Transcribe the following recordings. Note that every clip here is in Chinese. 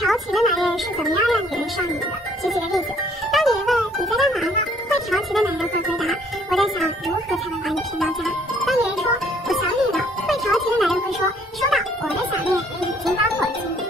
调情的男人是怎么样让女人上瘾的？举几个例子。当女人问你在干嘛呢？会调情的男人会回答我在想如何才能把你骗到家。当女人说我想你了，会调情的男人会说收到，我的想念已经发过，请你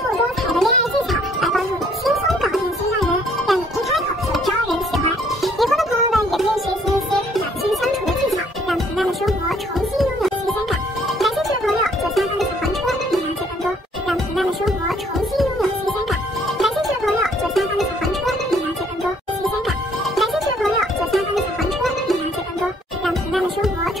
重新拥有新鲜感。感兴趣的朋友，左下方的小黄车以了解更多新鲜感。感兴趣的朋友，左下方的小黄车以了解更多，让平淡的生活重